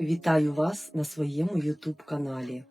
Вітаю вас на своєму YouTube каналі.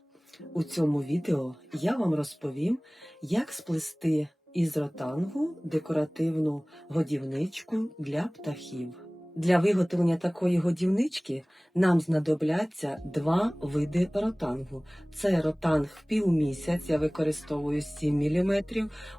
У цьому відео я вам розповім, як сплести із ротангу декоративну годівничку для птахів. Для виготовлення такої годівнички нам знадобляться два види ротангу. Це ротанг півмісяць, я використовую 7 мм.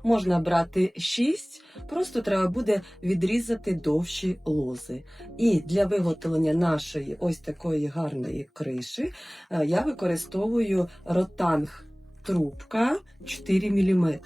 Можна брати 6, просто треба буде відрізати довші лози. І для виготовлення нашої ось такої гарної криші е, я використовую ротанг трубка 4 мм.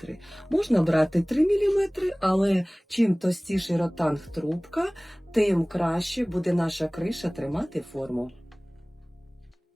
Можна брати 3 мм, але чим товстіший ротанг трубка, тим краще буде наша криша тримати форму.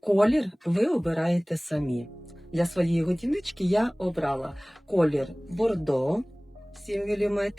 Колір ви обираєте самі. Для своєї годівнички я обрала колір бордо 7 мм.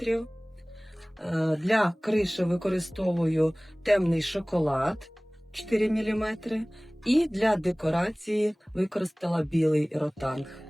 Для криші використовую темний шоколад 4 мм. І для декорації використала білий ротанг.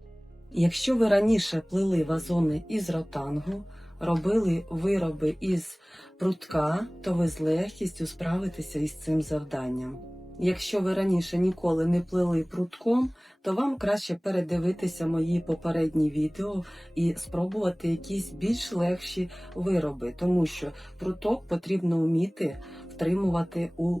Якщо ви раніше плели вазони із ротангу, робили вироби із прутка, то ви з легкістю справитеся із цим завданням. Якщо ви раніше ніколи не плели прутком, то вам краще передивитися мої попередні відео і спробувати якісь більш легші вироби, тому що пруток потрібно вміти втримувати у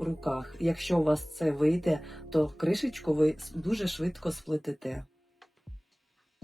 руках. Якщо у вас це вийде, то кришечку ви дуже швидко сплетете.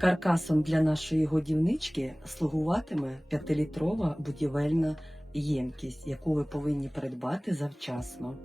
Каркасом для нашої годівнички слугуватиме 5-літрова будівельна ємкість, яку ви повинні придбати завчасно.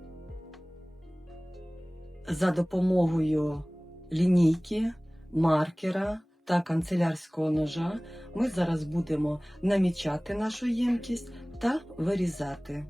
За допомогою лінійки, маркера та канцелярського ножа ми зараз будемо намічати нашу ємкість та вирізати.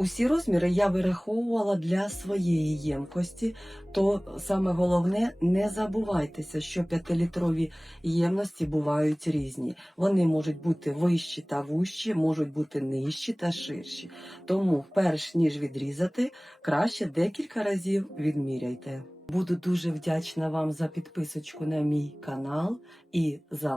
Усі розміри я вираховувала для своєї ємкості, то саме головне не забувайтеся, що 5-літрові ємності бувають різні. Вони можуть бути вищі та вущі, можуть бути нижчі та ширші. Тому, перш ніж відрізати, краще декілька разів відміряйте. Буду дуже вдячна вам за підписочку на мій канал і за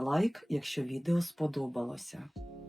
лайк, якщо відео сподобалося.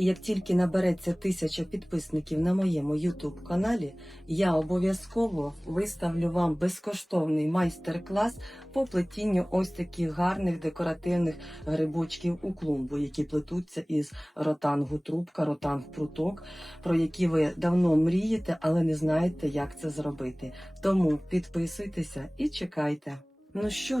І як тільки набереться тисяча підписників на моєму YouTube каналі, я обов'язково виставлю вам безкоштовний майстер-клас по плетінню ось таких гарних декоративних грибочків у клумбу, які плетуться із ротангу трубка, ротанг пруток, про які ви давно мрієте, але не знаєте, як це зробити. Тому підписуйтеся і чекайте. Ну що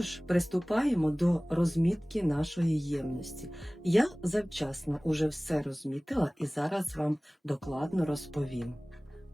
ж, приступаємо до розмітки нашої ємності. Я завчасно уже все розмітила і зараз вам докладно розповім.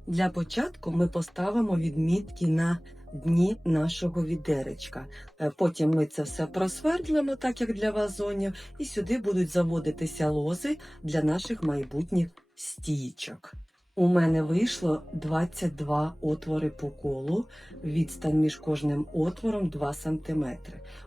Для початку ми поставимо відмітки на дні нашого відеречка. Е, Потім ми це все просвердлимо, так як для вазонів, і сюди будуть заводитися лози для наших майбутніх стієчок. У мене вийшло 22 отвори по колу, відстань між кожним отвором 2 см.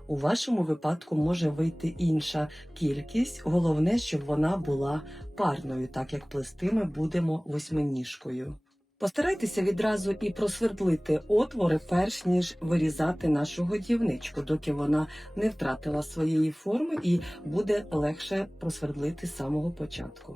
У вашому випадку може вийти інша кількість, головне, щоб вона була парною, так як плести ми будемо восьминіжкою. Постарайтеся відразу і просвердлити отвори, перш ніж вирізати нашу годівничку, доки вона не втратила своєї форми і буде легше просвердлити з самого початку.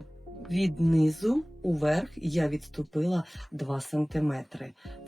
Від низу уверх я відступила 2 см.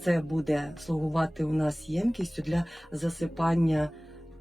Це буде слугувати у нас ємкістю для засипання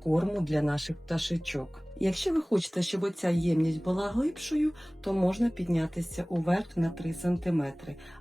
корму для наших пташечок. Якщо ви хочете, щоб оця ємність була глибшою, то можна піднятися уверх на 3 см,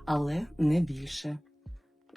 але не більше.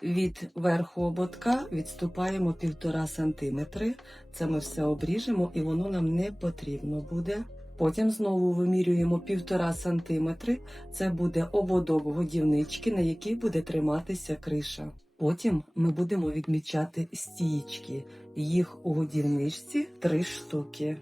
Від верху ободка відступаємо 1,5 см. Це ми все обріжемо і воно нам не потрібно буде. Потім знову вимірюємо 1,5 см. Це буде ободок годівнички, на який буде триматися криша. Потім ми будемо відмічати стієчки. Їх у годівничці три штуки.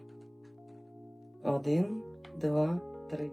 Один, два, три.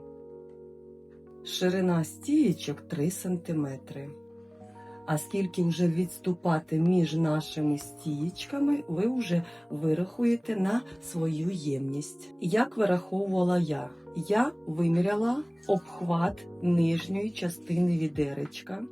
Ширина стієчок 3 см. А скільки вже відступати між нашими стієчками, ви вже вирахуєте на свою ємність. Як вираховувала я? Я виміряла обхват нижньої частини відеречка.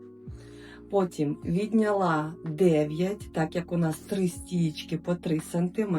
Потім відняла 9, так як у нас три стієчки по 3 см,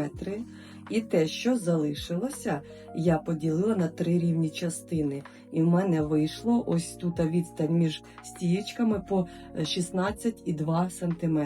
І те, що залишилося, я поділила на три рівні частини. І в мене вийшло ось тут відстань між стієчками по 16,2 см.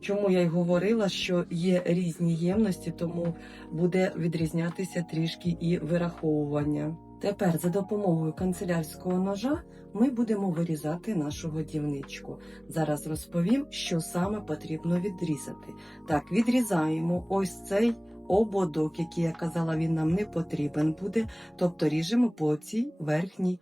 Чому я й говорила, що є різні ємності, тому буде відрізнятися трішки і вираховування. Тепер за допомогою канцелярського ножа ми будемо вирізати нашу годівничку. Зараз розповім, що саме потрібно відрізати. Так, відрізаємо ось цей ободок, який я казала, він нам не потрібен буде. Тобто ріжемо по цій верхній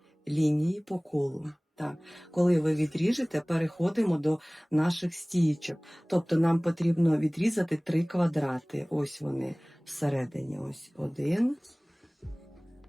лінії по колу. Так, коли ви відріжете, переходимо до наших стієчок. Тобто нам потрібно відрізати три квадрати. Ось вони всередині. Ось один.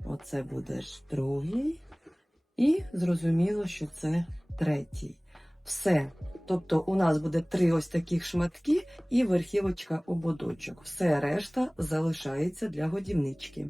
Оце буде другий. І зрозуміло, що це третій. Все. Тобто у нас буде три ось таких шматки і верхівочка ободочок. Все решта залишається для годівнички.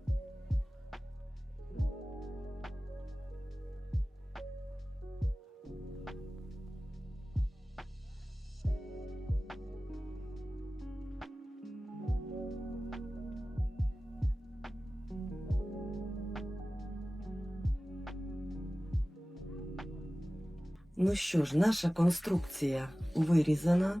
Ну що ж, наша конструкція вирізана,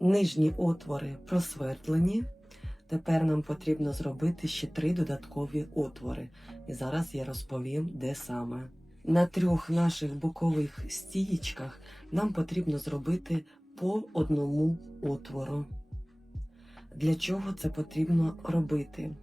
нижні отвори просвердлені. Тепер нам потрібно зробити ще три додаткові отвори. І зараз я розповім, де саме. На трьох наших бокових стієчках нам потрібно зробити по одному отвору. Для чого це потрібно робити?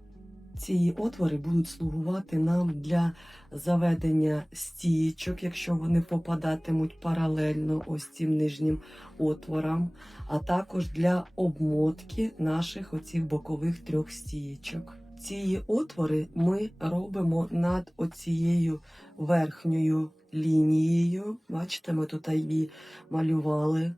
Ці отвори будуть слугувати нам для заведення стієчок, якщо вони попадатимуть паралельно ось цим нижнім отворам, а також для обмотки наших оцих бокових трьох стієчок. Ці отвори ми робимо над оцією верхньою лінією. Бачите, ми тут її малювали.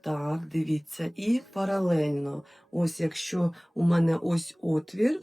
Так, дивіться, і паралельно. Ось якщо у мене ось отвір,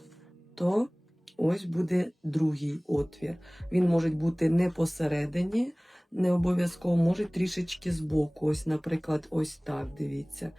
то ось буде другий отвір. Він може бути не посередині, не обов'язково, може трішечки збоку. Ось, наприклад, ось так, дивіться.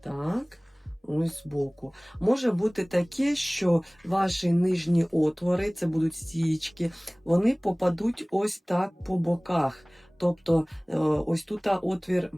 Так, ось збоку. Може бути таке, що ваші нижні отвори, це будуть стієчки, вони попадуть ось так по боках. Тобто, е, ось тут отвір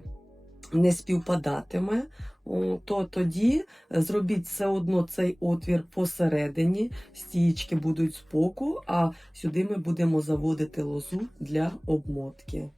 не співпадатиме, то тоді зробіть все одно цей отвір посередині, стієчки будуть збоку, а сюди ми будемо заводити лозу для обмотки.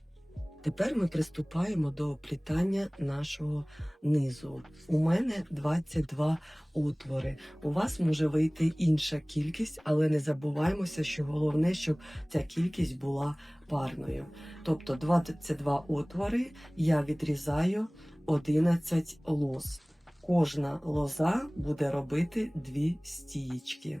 Тепер ми приступаємо до оплітання нашого низу. У мене 22 отвори. У вас може вийти інша кількість, але не забуваємося, що головне, щоб ця кількість була парною. Тобто 22 отвори я відрізаю 11 лоз. Кожна лоза буде робити дві стієчки.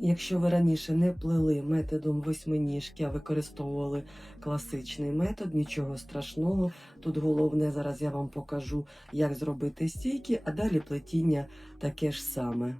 Якщо ви раніше не плели методом восьминіжки, а використовували класичний метод, нічого страшного. Тут головне, зараз я вам покажу, як зробити стійки, а далі плетіння таке ж саме.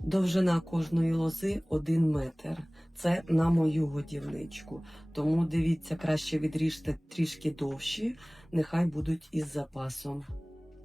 Довжина кожної лози 1 метр. Це на мою годівничку. Тому дивіться, краще відріжте трішки довші, нехай будуть із запасом.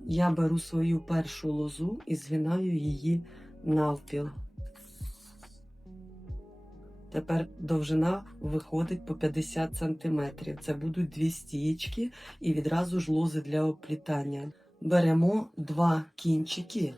Я беру свою першу лозу і згинаю її навпіл. Тепер довжина виходить по 50 см. Це будуть дві стієчки і відразу ж лози для оплітання. Беремо два кінчики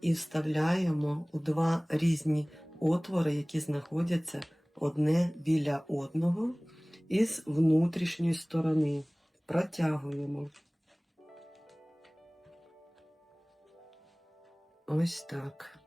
і вставляємо у два різні отвори, які знаходяться одне біля одного, із внутрішньої сторони. Протягуємо. Ось так.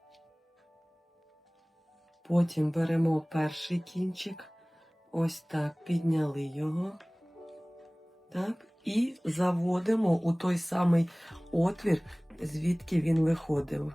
Потім беремо перший кінчик, ось так, підняли його, так, і заводимо у той самий отвір, звідки він виходив.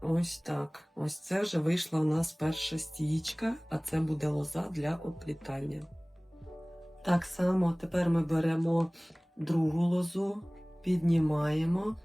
Ось так. Ось це вже вийшла у нас перша стієчка, а це буде лоза для оплітання. Так само тепер ми беремо другу лозу, піднімаємо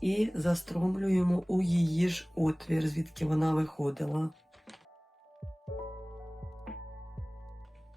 і застромлюємо у її ж отвір, звідки вона виходила.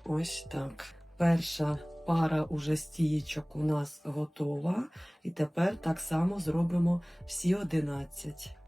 Ось так. Перша пара уже стієчок у нас готова. І тепер так само зробимо всі 11.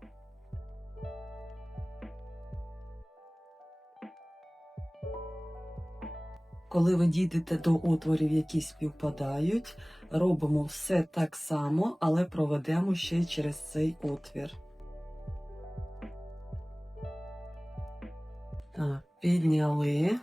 Коли ви дійдете до отворів, які співпадають, робимо все так само, але проведемо ще й через цей отвір. Так, підняли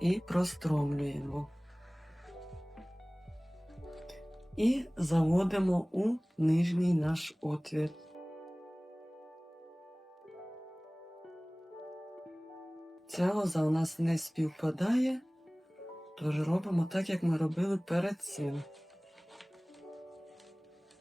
і простромлюємо. І заводимо у нижній наш отвір. Ця лоза у нас не співпадає, тож робимо так, як ми робили перед цим.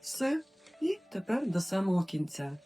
Все. І тепер до самого кінця.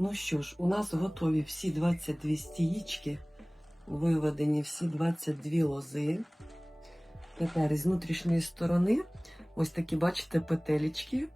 Ну що ж, у нас готові всі 22 стієчки, виведені всі 22 лози. Тепер з внутрішньої сторони ось такі, бачите, петелечки.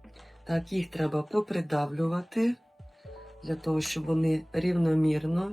Так, їх треба попридавлювати, для того, щоб вони рівномірно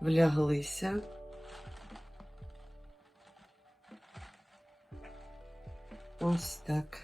вляглися. Ось так.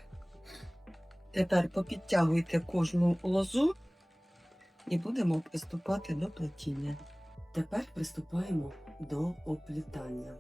Тепер попідтягуйте кожну лозу і будемо приступати до плетіння. Тепер приступаємо до оплітання.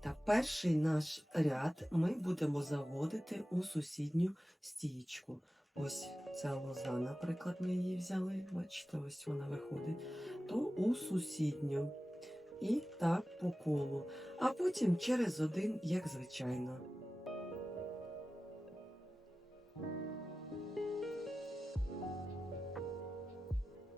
Так, перший наш ряд ми будемо заводити у сусідню стієчку. Ось ця лоза, наприклад, ми її взяли. Бачите, ось вона виходить. То у сусідню. І так по колу. А потім через один, як звичайно.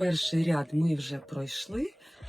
Перший ряд ми вже пройшли.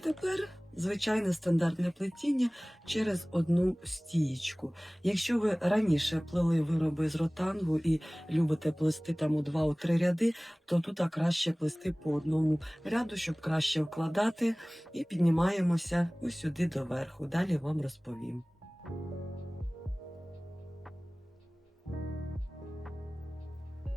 Тепер звичайне стандартне плетіння через одну стієчку. Якщо ви раніше плели вироби з ротангу і любите плести там у два-три ряди, то тут краще плести по одному ряду, щоб краще вкладати, і піднімаємося ось сюди до верху. Далі вам розповім.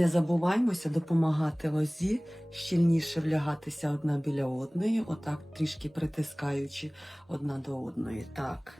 Не забуваймося допомагати лозі щільніше влягатися одна біля одної, отак трішки притискаючи одна до одної. Так.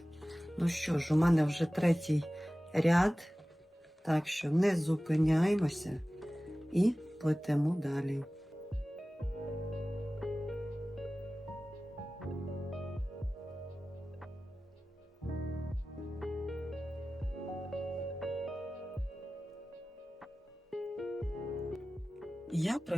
Ну що ж, у мене вже третій ряд, так що не зупиняємося і плетемо далі.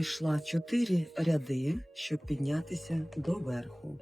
Пройшла 4 ряди, щоб піднятися до верху.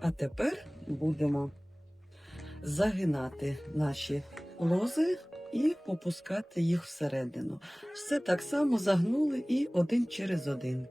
А тепер будемо загинати наші лози і попускати їх всередину. Все так само загнули і один через один.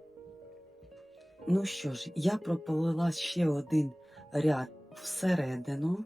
Ну що ж, я прополила ще один ряд всередину.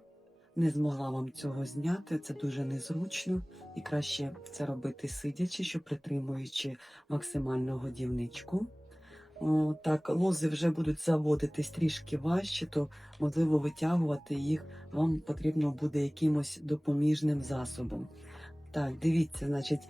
Не змогла вам цього зняти, це дуже незручно і краще це робити сидячи, що притримуючи максимально годівничку. Так, лози вже будуть заводитись трішки важче, то можливо витягувати їх вам потрібно буде якимось допоміжним засобом. Так, дивіться, значить,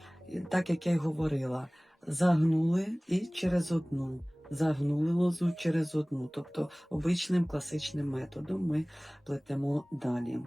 так як я й говорила, загнули і через одну. Загнули лозу через одну, тобто обичним класичним методом ми плетемо далі.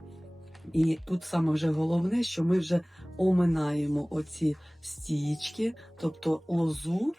І тут саме вже головне, що ми вже оминаємо оці стієчки, тобто лозу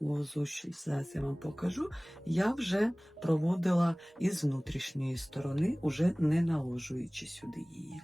лозу, що зараз я вам покажу, я вже проводила із внутрішньої сторони, уже не наложуючи сюди її.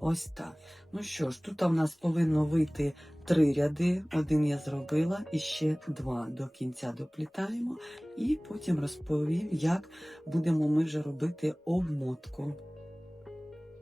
Ось так. Ну що ж, тут у нас повинно вийти три ряди. Один я зробила і ще два до кінця доплітаємо. І потім розповім, як будемо ми вже робити обмотку.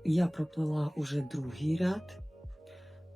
Я проплила уже другий ряд.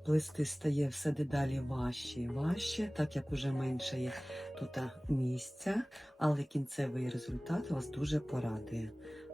Плести стає все дедалі важче і важче, так як уже менше є тут місця, але кінцевий результат вас дуже порадує.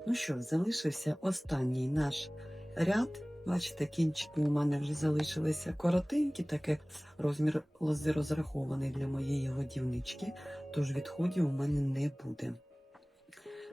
Ну що, залишився останній наш ряд. Бачите, кінчики у мене вже залишилися коротенькі, так як розмір лози розрахований для моєї годівнички, тож відходів у мене не буде.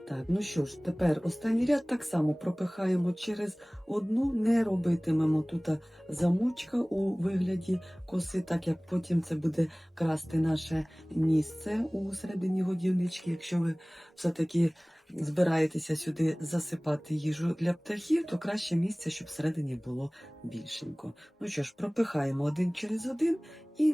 Так, ну що ж, тепер останній ряд так само пропихаємо через одну, не робитимемо тут замочка у вигляді коси, так як потім це буде красти наше місце у середині годівнички. Якщо ви все-таки збираєтеся сюди засипати їжу для птахів, то краще місце, щоб всередині було більшенько. Ну що ж, пропихаємо один через один, і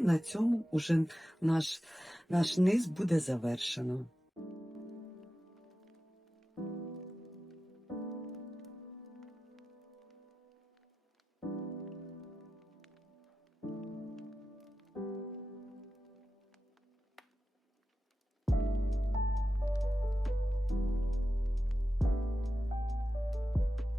на цьому уже наш, наш низ буде завершено.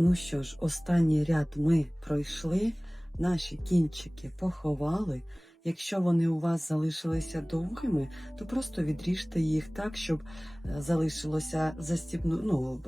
Ну що ж, останній ряд ми пройшли, наші кінчики поховали. Якщо вони у вас залишилися довгими, то просто відріжте їх так, щоб е, залишилося застібну, ну,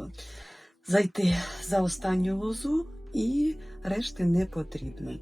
зайти за останню лозу і решти не потрібно.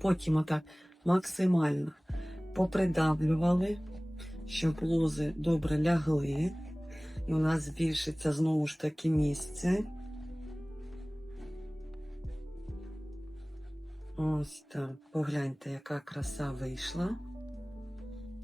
Потім отак максимально попридавлювали, щоб лози добре лягли. І у нас збільшиться знову ж таки місце. Ось так. Погляньте, яка краса вийшла.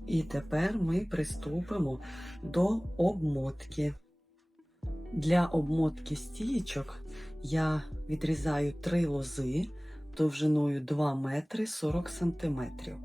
І тепер ми приступимо до обмотки. Для обмотки стієчок я відрізаю три лози довжиною 2 метри 40 сантиметрів.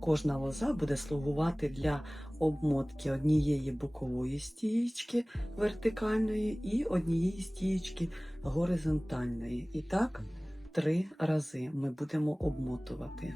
Кожна лоза буде слугувати для обмотки однієї бокової стієчки вертикальної і однієї стієчки горизонтальної. І так три рази ми будемо обмотувати.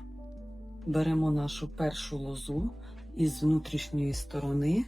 Беремо нашу першу лозу і з внутрішньої сторони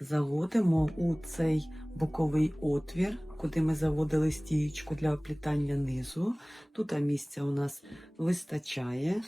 заводимо у цей боковий отвір, куди ми заводили стієчку для оплітання низу. Тут місця у нас вистачає.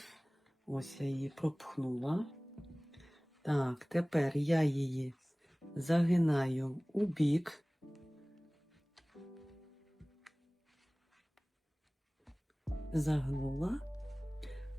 Ось я її пропхнула. Так, тепер я її загинаю у бік. Загнула,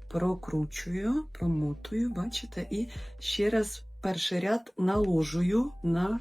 прокручую, промотую, бачите, і ще раз перший ряд наложую на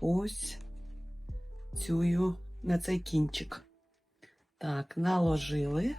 ось цю, на цей кінчик. Так, наложили,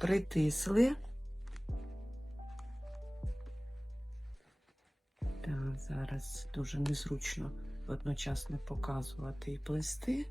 притисли. Так, зараз дуже незручно одночасно показувати і плести.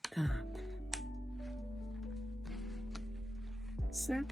Так. Все.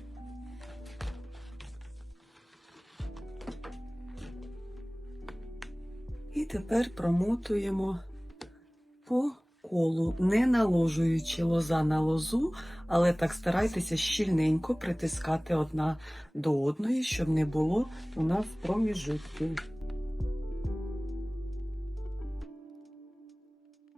І тепер промотуємо по колу, не наложуючи лоза на лозу, але так старайтеся щільненько притискати одна до одної, щоб не було у нас проміжутків.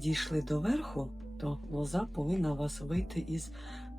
Дійшли до верху, то лоза повинна вас вийти із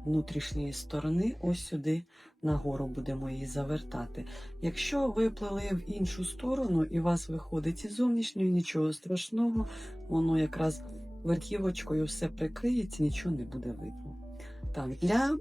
внутрішньої сторони, ось сюди нагору будемо її завертати. Якщо ви плели в іншу сторону і вас виходить із зовнішньої, нічого страшного, воно якраз верхівочкою все прикриється, нічого не буде видно. Так, для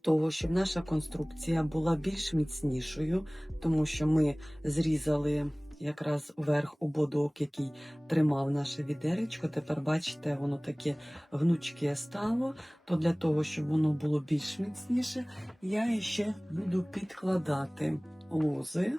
того, щоб наша конструкція була більш міцнішою, тому що ми зрізали якраз верх ободок, який тримав наше відеречко. Тепер бачите, воно таке гнучке стало. То для того, щоб воно було більш міцніше, я ще буду підкладати лози.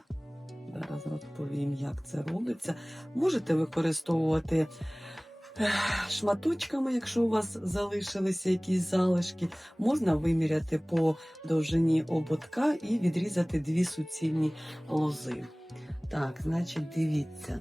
Зараз розповім, як це робиться. Можете використовувати шматочками, якщо у вас залишилися якісь залишки. Можна виміряти по довжині ободка і відрізати дві суцільні лози. Так, значить, дивіться.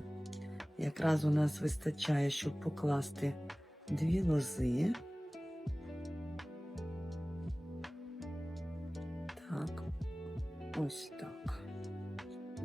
Якраз у нас вистачає, щоб покласти дві лози. Так, ось так.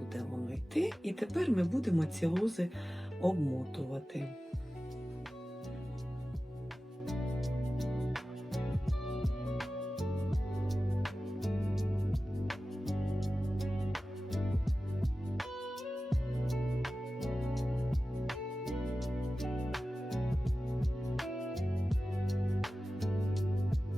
Буде воно йти. І тепер ми будемо ці лози обмотувати.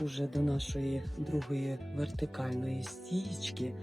Уже до нашої другої вертикальної стієчки.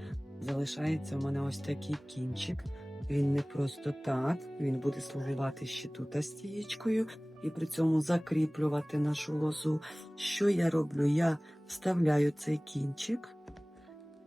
Залишається у мене ось такий кінчик. Він не просто так, він буде слугувати ще тут стієчкою і при цьому закріплювати нашу лозу. Що я роблю? Я вставляю цей кінчик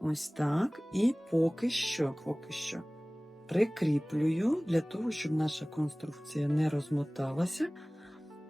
ось так, і поки що, поки що прикріплюю для того, щоб наша конструкція не розмоталася.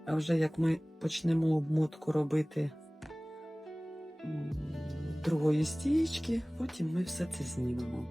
А вже як ми почнемо обмотку робити другої стієчки, потім ми все це знімемо.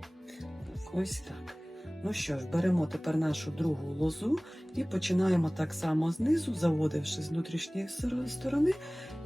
Ось так. Ну що ж, беремо тепер нашу другу лозу і починаємо так само знизу, заводивши з внутрішньої сторони,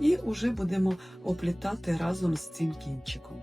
і вже будемо оплітати разом з цим кінчиком.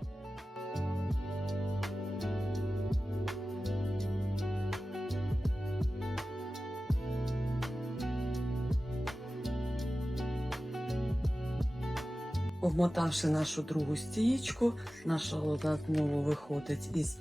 Обмотавши нашу другу стієчку, наша лоза знову виходить із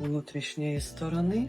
внутрішньої сторони.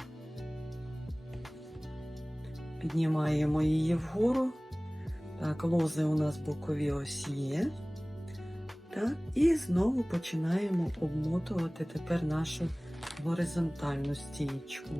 Піднімаємо її вгору. Так, лози у нас бокові ось є. Так, і знову починаємо обмотувати тепер нашу горизонтальну стієчку.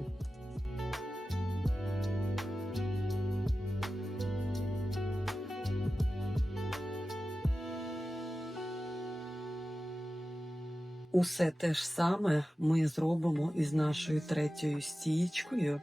Усе те ж саме ми зробимо із нашою третьою стієчкою,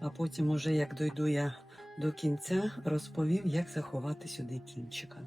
а потім, уже як дойду я до кінця, розповім, як заховати сюди кінчика.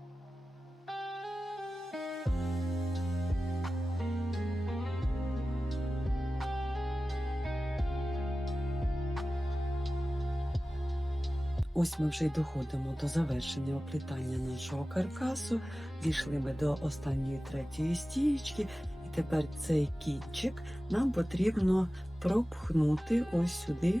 Ось ми вже й доходимо до завершення оплітання нашого каркасу. Дійшли ми до останньої третьої стієчки, і тепер цей кінчик нам потрібно пропхнути ось сюди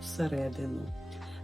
всередину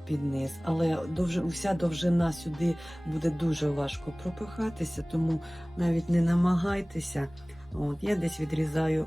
під низ. Але довж... вся довжина сюди буде дуже важко пропихатися, тому навіть не намагайтеся. От, я десь відрізаю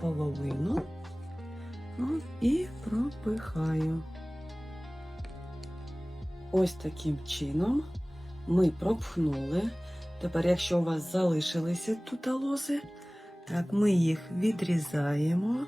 половину от, і пропихаю. Ось таким чином ми пропхнули. Тепер, якщо у вас залишилися тут лози, так, ми їх відрізаємо.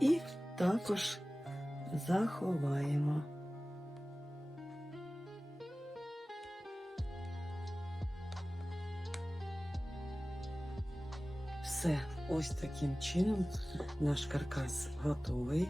І також заховаємо. Все, ось таким чином наш каркас готовий.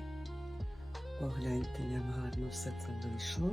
Погляньте, як гарно все це вийшло.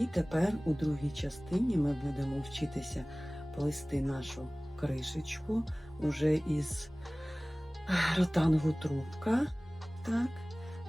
І тепер у другій частині ми будемо вчитися плести нашу кришечку уже із ротангу трубка, так,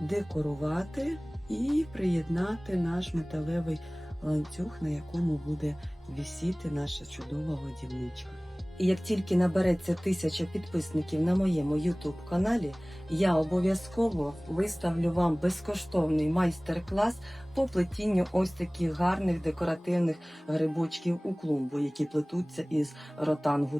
декорувати і приєднати наш металевий ланцюг, на якому буде висіти наша чудова годівничка. І як тільки набереться тисяча підписників на моєму YouTube каналі, я обов'язково виставлю вам безкоштовний майстер-клас по плетінню ось таких гарних декоративних грибочків у клумбу, які плетуться із ротангу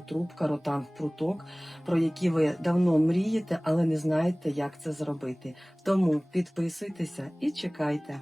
трубка, ротанг пруток, про які ви давно мрієте, але не знаєте, як це зробити. Тому підписуйтеся і чекайте.